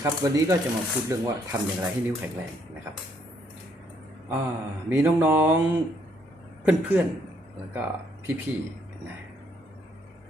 นะครับ วันนี้ก็จะมาพูดเรื่องว่าทำอย่างไรให้นิ้วแข็งแรงนะครับมีน้องๆเพื่อนๆแล้วก็พี่ๆนะ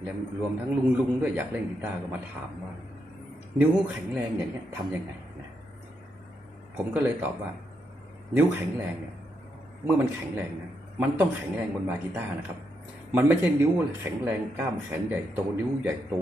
แล้วรวมทั้งลุงๆด้วยอยากเล่นกีตาร์ก็มาถามว่า นิ้วแข็งแรงอย่างเนี้ยทำยังไงนะผมก็เลยตอบว่า นิ้วแข็งแรงเนี่ยเมื่อมันแข็งแรงนะมันต้องแข็งแรงบนบากีตาร์นะครับ มันไม่ใช่นิ้วแข็งแรงกล้ามแขนใหญ่โตนิ้วใหญ่โต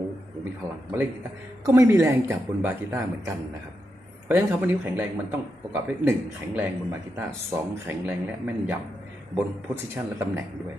มีพลังมาเล่นกีตาร์ก็ไม่มีแรงจับบนบากีตาร์เหมือนกันนะครับเพราะฉะนั้นคำว่านิ้วแข็งแรงมันต้องประกอบด้วยหนึ่งแข็งแรงบนบากีตาร์สองแข็งแรงและแม่นยำบนโพสิชันและตำแหน่งด้วย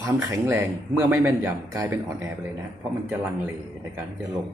ความแข็งแรงเมื่อไม่แม่นยำกลายเป็นอ่อนแอไปเลยนะ เพราะมันจะลังเลในการที่จะลง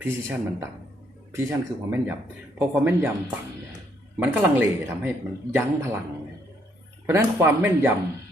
precision มันต่ำ precision คือความแม่นยำพอความแม่นยำต่ำเนี่ยมันก็ลังเลทำให้มันยั้งพลัง เพราะฉะนั้นความแม่นยำ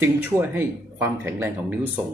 จึงช่วยให้ความแข็งแรงของนิ้วส่ง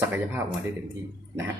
ศักยภาพออกมาได้เต็มที่นะฮะ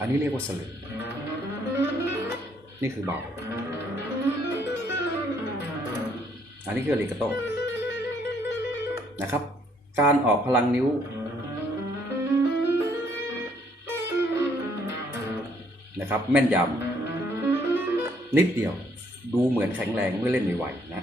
อันนี้เรียกว่าสลึงนี่คือเบา อันนี้คือริกาโตนะครับ การออกพลังนิ้วนะครับแม่นยำนิดเดียวดูเหมือนแข็งแรงเมื่อเล่นไวๆนะ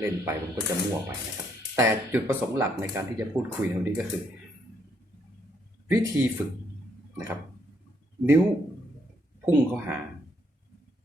เล่นไปผมก็จะมั่วไปนะครับ แต่จุดประสงค์หลักในการที่จะพูดคุยในวันนี้ก็คือ วิธีฝึกนะครับ นิ้วพุ่งเข้าหา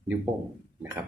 นิ้วโป้งนะครับ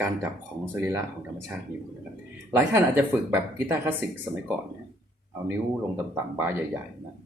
การจับของสรีระของธรรมชาตินิ้วนะครับ หลายท่านอาจจะฝึกแบบกีตาร์คลาสสิกสมัยก่อนเนะเอานิ้วลงต่ำๆบาร์ใหญ่ๆนะ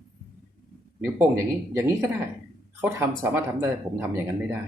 นิ้วโป้งอย่างนี้ อย่างนี้ก็ได้เขาทำสามารถทำได้ผมทำอย่างนั้นไม่ได้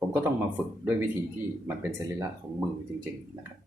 ผมก็ต้องมาฝึกด้วยวิธีที่มันเป็นสรีระของมือจริง ๆ นะครับ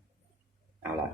เอาละ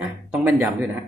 อะต้องแม่นยำด้วยนะฮะ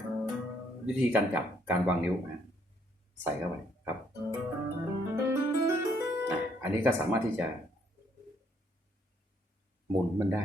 วิธีการจับการวางนิ้วนะใส่เข้าไปครับอะอันนี้ก็สามารถที่จะ หมุนมันได้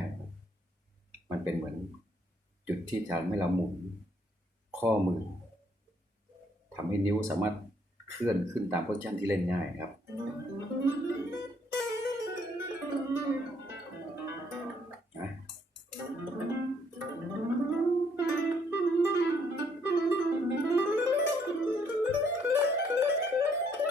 มันเป็นเหมือนจุดที่ทำให้เราหมุนข้อมือทำให้นิ้วสามารถเคลื่อนขึ้นตามโพสิชันที่เล่นง่ายครับ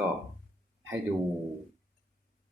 ก็ให้ดู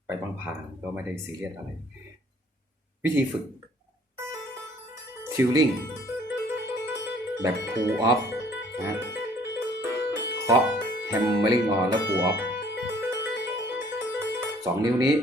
ไปพลางๆก็ไม่ได้ซีเรียสอะไร วิธีฝึก tuning แบบ pull off นะเคาะ hammering on แล้ว pull off สองนิ้วนี้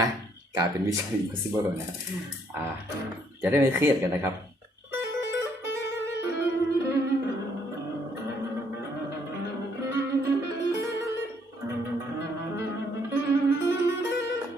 นะ กลายเป็นวิชา impossible นะฮะอ่าจะได้ไม่เครียดกันนะครับ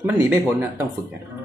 มันหนีไม่พ้นนะต้องฝึกกันไ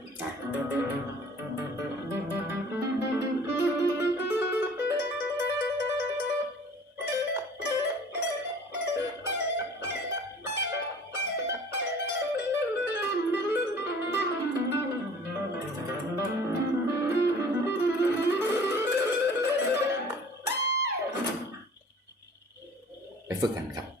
ฝึกกันครับ